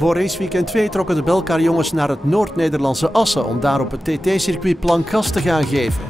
Voor raceweekend 2 trokken de Belkar jongens naar het Noord-Nederlandse Assen om daar op het TT-circuit plan gas te gaan geven.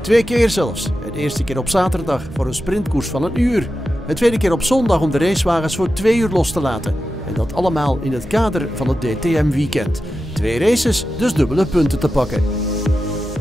Twee keer zelfs. De eerste keer op zaterdag voor een sprintkoers van een uur. De tweede keer op zondag om de racewagens voor twee uur los te laten. En dat allemaal in het kader van het DTM-weekend. Twee races, dus dubbele punten te pakken.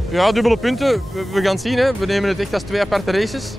Ja, dubbele punten. We gaan het zien. Hè. We nemen het echt als twee aparte races.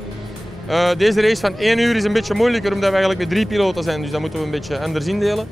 Uh, deze race van één uur is een beetje moeilijker omdat we eigenlijk met drie piloten zijn. Dus dat moeten we een beetje anders indelen.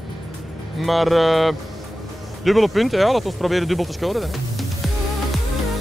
Maar uh, dubbele punten, ja, laten we proberen dubbel te scoren. Hè.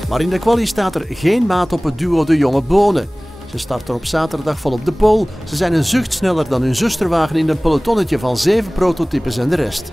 Maar in de quali staat er geen maat op het duo de jonge Bonen. Ze starten op zaterdag vol op de pole. Ze zijn een zucht sneller dan hun zusterwagen in een pelotonnetje van zeven prototypes en de rest.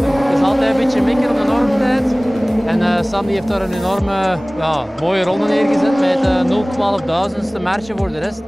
Het is altijd een beetje minder op de normtijd. En uh, Sam heeft daar een enorme ja, mooie ronde neergezet met uh, 0,12.000ste marge voor de rest.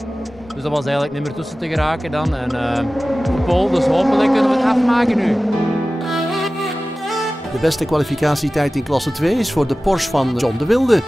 Dus dat was eigenlijk niet meer tussen te geraken dan. En uh, pole, dus hopelijk kunnen we het afmaken nu. De beste kwalificatietijd in klasse 2 is voor de Porsche van John de Wilde.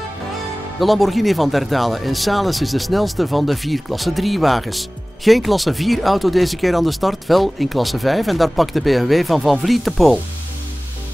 De Lamborghini van Derdalen en Sales is de snelste van de vier klasse 3 wagens. Geen klasse 4 auto deze keer aan de start, wel in klasse 5 en daar pakt de BMW van Van Vliet de pole.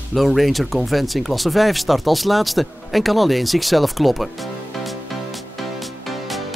Lone Ranger Convents in klasse 5 start als laatste en kan alleen zichzelf kloppen.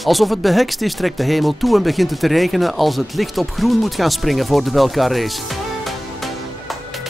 Alsof het behekst is, trekt de hemel toe en begint het te regenen als het licht op groen moet gaan springen voor de Belcar race.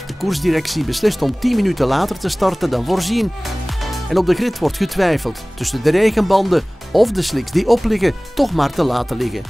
De koersdirectie beslist om 10 minuten later te starten dan voorzien. En op de grid wordt getwijfeld tussen de regenbanden of de slicks die opliggen toch maar te laten liggen.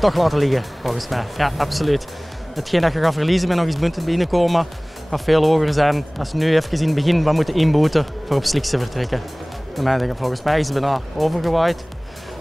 Toch laten liggen, volgens mij. Ja, absoluut. Hetgeen dat je gaat verliezen met nog eens punten binnenkomen, gaat veel hoger zijn. Als we nu even in het begin wat moeten inboeten voor op slicks te vertrekken. Volgens mij is het bijna overgewaaid.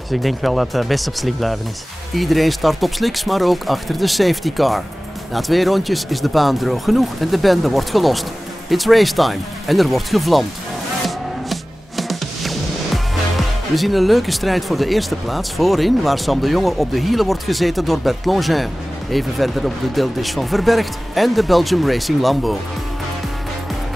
Dus ik denk wel dat het best op slick blijven is. Iedereen start op slicks, maar ook achter de safety car. Na twee rondjes is de baan droog genoeg en de bende wordt gelost. It's racetime en er wordt gevlamd. We zien een leuke strijd voor de eerste plaats voorin, waar Sam de Jonge op de hielen wordt gezeten door Bert Longin. Even verder op de deeldish van Verbergt en de Belgium Racing Lambo.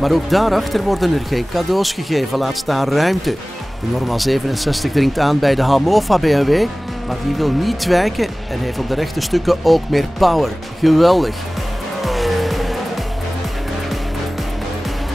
Maar ook daarachter worden er geen cadeaus gegeven, laat staan ruimte. De Norma 67 dringt aan bij de Hamofa BMW, maar die wil niet wijken en heeft op de rechte stukken ook meer power. Geweldig!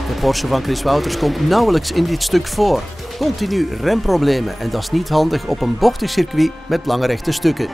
De Porsche van Chris Wouters komt nauwelijks in dit stuk voor. Continu remproblemen en dat is niet handig op een bochtig circuit met lange rechte stukken.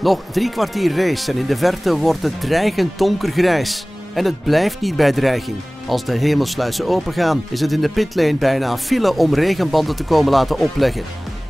Nog drie kwartier race en in de verte wordt het dreigend donkergrijs. En het blijft niet bij dreiging. Als de hemelsluizen opengaan, is het in de pitlane bijna file om regenbanden te komen laten opleggen.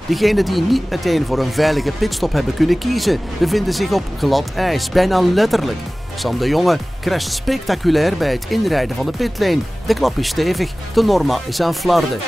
Diegenen die niet meteen voor een veilige pitstop hebben kunnen kiezen, bevinden zich op glad ijs, bijna letterlijk. Sam de Jonge crasht spectaculair bij het inrijden van de pitlane. De klap is stevig, de Norma is aan flarden.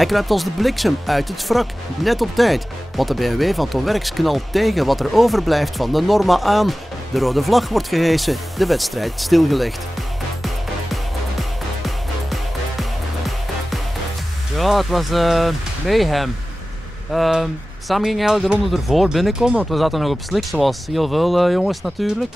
Hij kruipt als de bliksem uit het wrak, net op tijd, want de BMW van Tom Werks knalt tegen wat er overblijft van de Norma aan. De rode vlag wordt gehesen, de wedstrijd stilgelegd. Ja, het was uh, mayhem. Uh, Sam ging eigenlijk de ronde ervoor binnenkomen, want we zaten nog op slick, zoals heel veel uh, jongens natuurlijk.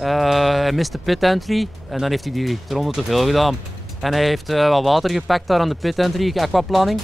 Uh, hij miste pit entry en dan heeft hij die ronde te veel gedaan. En hij heeft wat water gepakt daar aan de pit entry, aquaplanning.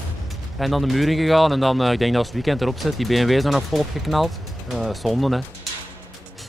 En dan de muur gegaan en dan, ik denk dat als het weekend erop zit, die BMW is nog volop geknald. zonde hè.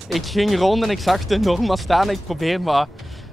Ik ging rond en ik zag de norma staan en ik probeer maar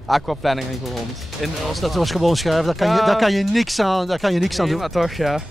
aquaplanning en gewoon. En als dat was gewoon schuiven, daar kan, ja. je, daar kan je niks aan, daar kan je niks nee, aan doen. maar toch, ja.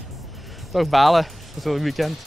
Toch balen voor zo'n weekend.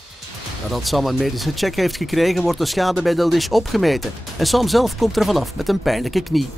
Nadat Sam een medische check heeft gekregen, wordt de schade bij Deldish opgemeten. En Sam zelf komt er vanaf met een pijnlijke knie.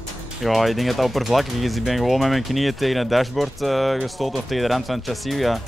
Ja, ik denk dat dat oppervlakkig is. Ik ben gewoon met mijn knieën tegen het dashboard uh, gestoten of tegen de rand van het chassis. Ja.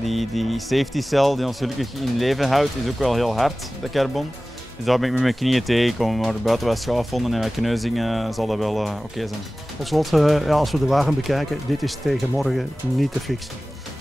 Die, die safety cell die ons gelukkig in leven houdt, is ook wel heel hard, de carbon. Dus daar ben ik met mijn knieën tegengekomen. Maar buiten wat schaafwonden en wat kneuzingen zal dat wel uh, oké okay zijn. Tot slot, uh, ja, als we de wagen bekijken, dit is tegen morgen niet te fixen.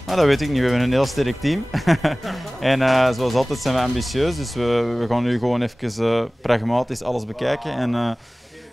Maar dat weet ik niet. We hebben een heel sterk team. en uh, zoals altijd zijn we ambitieus. Dus we, we gaan nu gewoon even pragmatisch alles bekijken. En,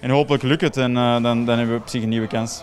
en hopelijk lukt het en dan, dan hebben we op zich een nieuwe kans.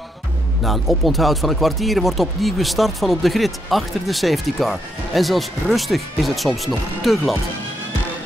Na een oponthoud van een kwartier wordt opnieuw gestart van op de grid achter de safety car. En zelfs rustig is het soms nog te glad.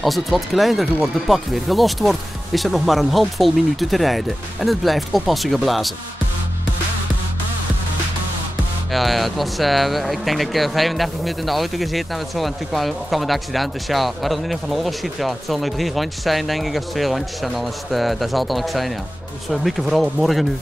Als het wat kleiner geworden pak weer gelost wordt, is er nog maar een handvol minuten te rijden en het blijft oppassen geblazen. Ja, ja het was, uh, ik denk dat ik 35 minuten in de auto gezeten heb en, zo, en toen kwam, kwam het accident. Dus ja, we hadden in ieder geval overschiet. Ja. Het zullen nog drie rondjes zijn, denk ik, of twee rondjes. En dan is het, uh, dat zal het dan ook zijn, ja. Dus we mikken vooral op morgen nu.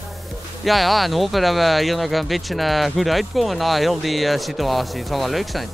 Ja, ja, en hopen dat we hier nog een beetje uh, goed uitkomen na heel die situatie. Het zal wel leuk zijn.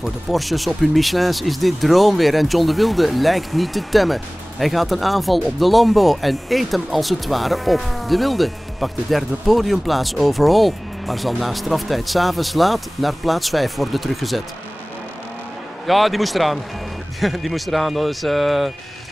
Voor de Porsches op hun Michelins is dit droomweer en John de Wilde lijkt niet te temmen. Hij gaat een aanval op de Lambo en eet hem als het ware op. De Wilde pakt de derde podiumplaats overall, maar zal na straftijd s'avonds laat naar plaats 5 worden teruggezet. Ja, die moest eraan. die moest eraan. Dus.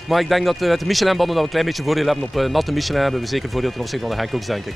Maar ik denk dat de Michelin-banden dat we een klein beetje voordeel hebben. Op uh, natte Michelin hebben we zeker voordeel ten opzichte van de Hankoks, denk ik.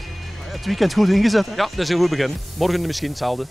Het weekend goed ingezet. Hè? Ja, dat is een goed begin. Morgen misschien hetzelfde.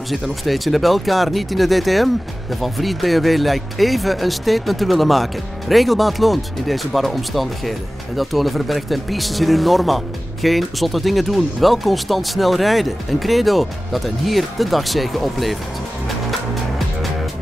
We zitten nog steeds in de Belkaar, niet in de DTM. De Van Vliet BMW lijkt even een statement te willen maken. Regelmaat loont in deze barre omstandigheden. En dat tonen Verbergt en Pieces in hun norma. Geen zotte dingen doen, wel constant snel rijden. Een credo dat hen hier de dagzegen oplevert.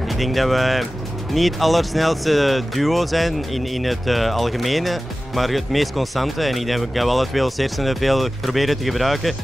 Ik denk dat we niet het allersnelste duo zijn in, in het uh, algemene, maar het meest constante. En ik denk dat we twee als eerste veel proberen te gebruiken.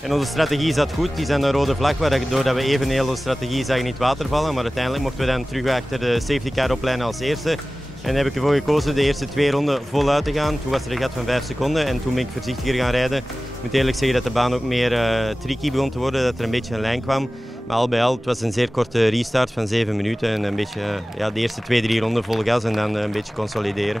En onze strategie zat goed. Die zijn een rode vlag, waardoor we even heel de strategie zagen in het water vallen. Maar uiteindelijk mochten we dan terug achter de safety car oplijnen als eerste. En heb ik ervoor gekozen de eerste twee ronden voluit te gaan. Toen was er een gat van 5 seconden en toen ben ik voorzichtiger gaan rijden. Ik moet eerlijk zeggen dat de baan ook meer uh, tricky begon te worden, dat er een beetje een lijn kwam. Maar al bij al, het was een zeer korte restart van 7 minuten en een beetje uh, ja, de eerste twee, drie ronden vol gas en dan uh, een beetje consolideren.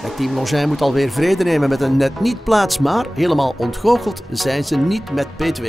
Het team Longin moet alweer vrede nemen met een net niet plaats, maar helemaal ontgoocheld zijn ze niet met P2.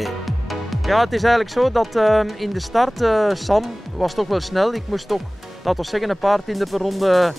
Ja, het is eigenlijk zo dat uh, in de start, Sam was toch wel snel. Ik moest toch laten we zeggen, een paar tienden per ronde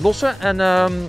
lossen. En, um,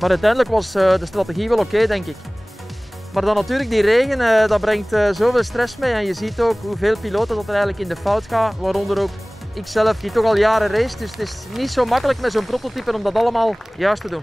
maar uiteindelijk was uh, de strategie wel oké, denk ik. Maar dan natuurlijk die regen, uh, dat brengt uh, zoveel stress mee. En je ziet ook hoeveel piloten dat er eigenlijk in de fout gaan. Waaronder ook ikzelf, die toch al jaren race. Dus het is niet zo makkelijk met zo'n prototype om dat allemaal juist te doen.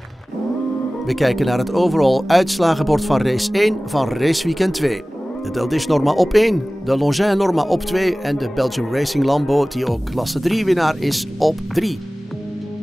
We kijken naar het overall uitslagenbord van race 1 van raceweekend 2. De Deldish Norma op 1, de Longin Norma op 2 en de Belgian Racing Lambo, die ook klasse 3 winnaar is, op 3.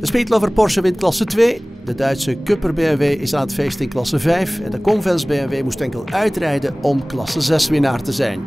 De Speedlover Porsche wint klasse 2, de Duitse Kupper BMW is aan het feest in klasse 5 en de Convens BMW moest enkel uitrijden om klasse 6 winnaar te zijn.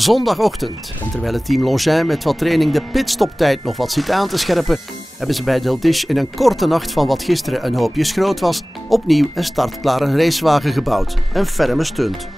Zondagochtend, en terwijl het team Longin met wat training de pitstoptijd nog wat ziet aan te scherpen, hebben ze bij Deldish in een korte nacht van wat gisteren een hoopje schroot was, opnieuw een startklare racewagen gebouwd. Een ferme stunt.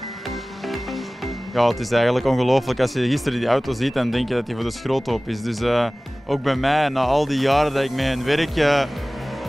Ja, het is eigenlijk ongelooflijk. Als je gisteren die auto ziet, dan denk je dat hij voor de schroothoop is. Dus uh, ook bij mij, na al die jaren dat ik mijn werk, uh,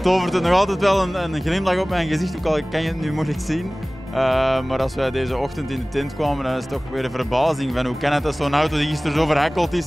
tovert het nog altijd wel een, een glimlach op mijn gezicht, ook al kan je het nu moeilijk zien. Uh, maar als wij deze ochtend in de tent kwamen, dan is het toch weer een verbazing van hoe kan het dat zo'n auto die gisteren zo verhakkeld is,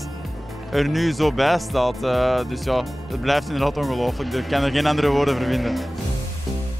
er nu zo bij staat. Uh, dus ja, het blijft inderdaad ongelooflijk. Ik kan er geen andere woorden voor vinden.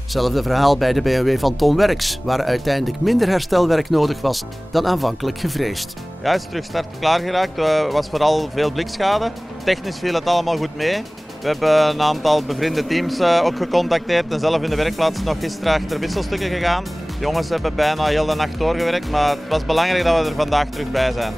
Hetzelfde verhaal bij de BMW van Tom Werks, waar uiteindelijk minder herstelwerk nodig was dan aanvankelijk gevreesd. Ja, hij is terug start klaar geraakt. Er was vooral veel blikschade. Technisch viel het allemaal goed mee. We hebben een aantal bevriende teams eh, ook gecontacteerd en zelf in de werkplaats nog gisteren achter wisselstukken gegaan. De jongens hebben bijna heel de nacht doorgewerkt, maar het was belangrijk dat we er vandaag terug bij zijn.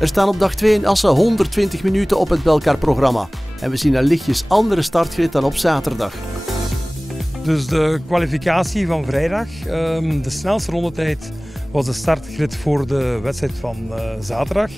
Er staan op dag 2 in Assen 120 minuten op het Belkar-programma. En we zien een lichtjes andere startgrid dan op zaterdag. Dus de kwalificatie van vrijdag, ehm, de snelste rondetijd was de startgrid voor de wedstrijd van uh, zaterdag.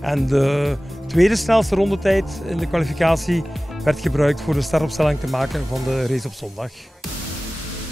En de tweede snelste rondetijd in de kwalificatie werd gebruikt voor de startopstelling te maken van de race op zondag.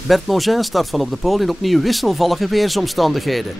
Bert Nogin start van op de pole in opnieuw wisselvallige weersomstandigheden.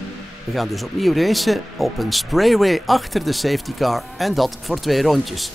We gaan dus opnieuw racen op een sprayway achter de safety car en dat voor twee rondjes.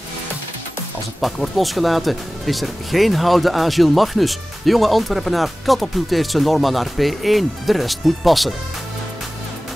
Als het pak wordt losgelaten is er geen houden aan Gilles Magnus. De jonge Antwerpenaar katapulteert zijn Norma naar P1, de rest moet passen.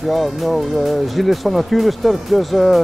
Ja, nou, uh, Gilles is van nature sterk, dus uh,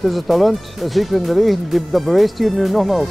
het is het talent, zeker in de regen, dat bewijst hier nu nogmaals.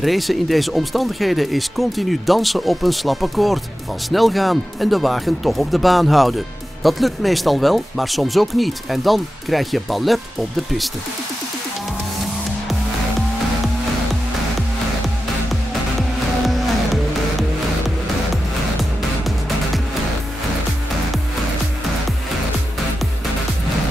Racen in deze omstandigheden is continu dansen op een slappe koord. Van snel gaan en de wagen toch op de baan houden. Dat lukt meestal wel, maar soms ook niet. En dan krijg je ballet op de piste.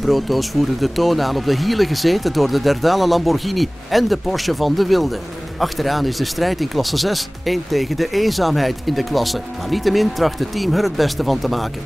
Proto's voeren de toon aan op de hielen gezeten door de derdale Lamborghini en de Porsche van de Wilde. Achteraan is de strijd in klasse 6 één tegen de eenzaamheid in de klasse. Maar niettemin tracht het team er het beste van te maken.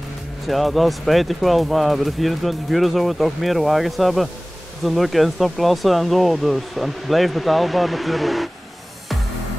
Ja, dat is spijtig wel, maar bij de 24 uur zouden we toch meer wagens hebben. Het is een leuke instapklasse en zo, dus en het blijft betaalbaar natuurlijk.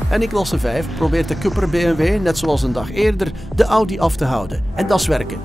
En in klasse 5 probeert de Cupper BMW, net zoals een dag eerder, de Audi af te houden. En dat is werken.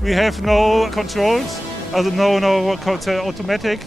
We have no controls, also no, no automatic,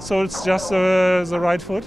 so it's just uh, the right foot.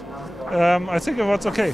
Um, I think it was okay.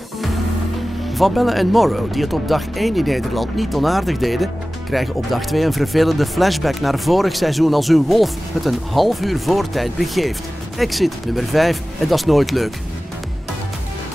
Van Bellen en Morrow, die het op dag 1 in Nederland niet onaardig deden, krijgen op dag 2 een vervelende flashback naar vorig seizoen als hun Wolf het een half uur voor tijd begeeft. Exit nummer 5 en dat is nooit leuk.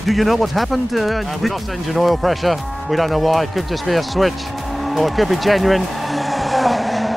Do you know what happened? Uh, uh, we lost engine oil pressure. We don't know why. It could just be a switch or it could be genuine.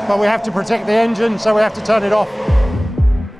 But we have to protect the engine, so we have to turn it off.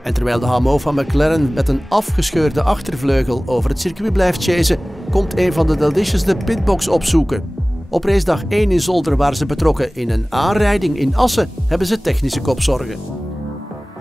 En terwijl de HMO van McLaren met een afgescheurde achtervleugel over het circuit blijft chasen, komt een van de Deldishes de pitbox opzoeken. Op racedag 1 in Zolder waren ze betrokken in een aanrijding in Assen, hebben ze technische kopzorgen.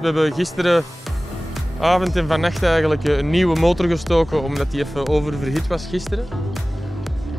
We hebben gisteravond en vannacht eigenlijk een nieuwe motor gestoken omdat die even oververhit was gisteren.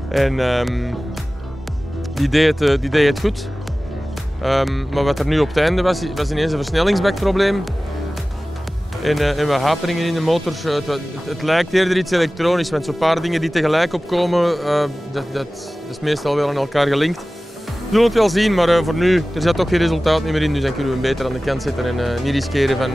En um, die, deed het, die deed het goed. Um, maar wat er nu op het einde was, was ineens een versnellingsbakprobleem. En, en wat haperingen in de motor. Het, het, het, lijkt eerder iets elektronisch, want zo'n paar dingen die tegelijk opkomen, uh, dat, dat, is meestal wel aan elkaar gelinkt. We zullen het wel zien, maar voor nu, er zit toch geen resultaat meer in, dus dan kunnen we hem beter aan de kant zetten en niet riskeren van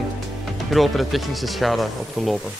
grotere technische schade op te lopen.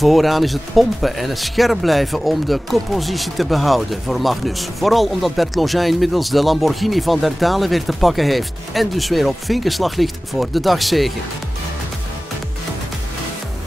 Vooraan is het pompen en scherp blijven om de koppositie te behouden voor Magnus. Vooral omdat Bert Longin inmiddels de Lamborghini van der Dalen weer te pakken heeft. En dus weer op vinkenslag ligt voor de dagzegen.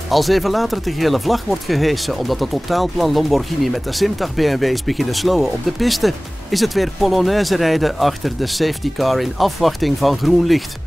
Als even later de gele vlag wordt gehesen omdat het totaalplan Lamborghini met de Simtag BMW's beginnen slowen op de piste, is het weer Polonaise rijden achter de safety car in afwachting van groen licht.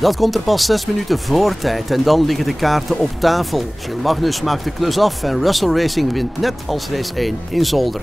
Dat komt er pas 6 minuten voor tijd en dan liggen de kaarten op tafel. Gilles Magnus maakt de klus af en Russell Racing wint net als race 1 in Zolder.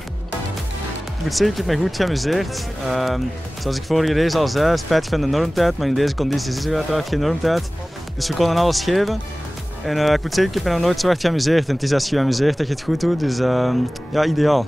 Ik moet zeggen, ik heb me goed geamuseerd. Uh, zoals ik vorige race al zei, spijtig van de normtijd, maar in deze condities is er uiteraard geen normtijd. Dus we konden alles geven. En uh, ik moet zeggen, ik heb me nog nooit zo hard geamuseerd. En het is als je amuseert dat je het goed doet, dus uh, ja, ideaal.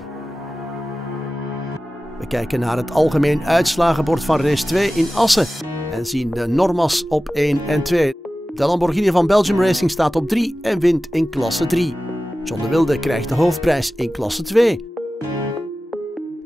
We kijken naar het algemeen uitslagenbord van race 2 in Assen en zien de Normas op 1 en 2. De Lamborghini van Belgium Racing staat op 3 en wint in klasse 3. John de Wilde krijgt de hoofdprijs in klasse 2.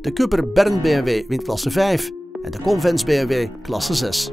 De Cupper Bern BMW wint klasse 5 en de Convents BMW klasse 6.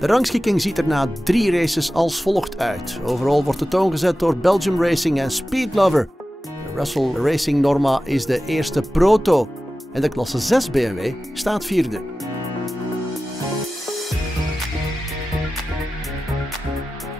De rangschikking ziet er na drie races als volgt uit. Overal wordt de toon gezet door Belgium Racing en Speed Lover. De Russell Racing Norma is de eerste proto en de klasse 6 BMW staat vierde.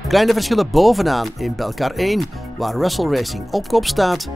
Kleine verschillen bovenaan in Belkar 1, waar Russell Racing op kop staat.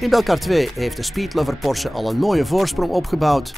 In Belkar 2 heeft de Speedlover Porsche al een mooie voorsprong opgebouwd.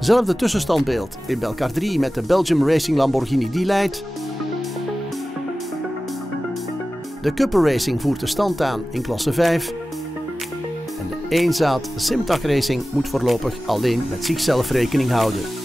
Zelfde tussenstandbeeld in Belkar 3 met de Belgium Racing Lamborghini die leidt. De Cupper Racing voert de stand aan in klasse 5. En de eenzaad Simtag Racing moet voorlopig alleen met zichzelf rekening houden.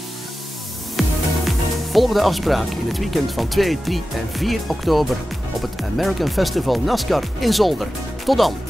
Volg de afspraak in het weekend van 2, 3 en 4 oktober op het American Festival NASCAR in Zolder. Tot dan!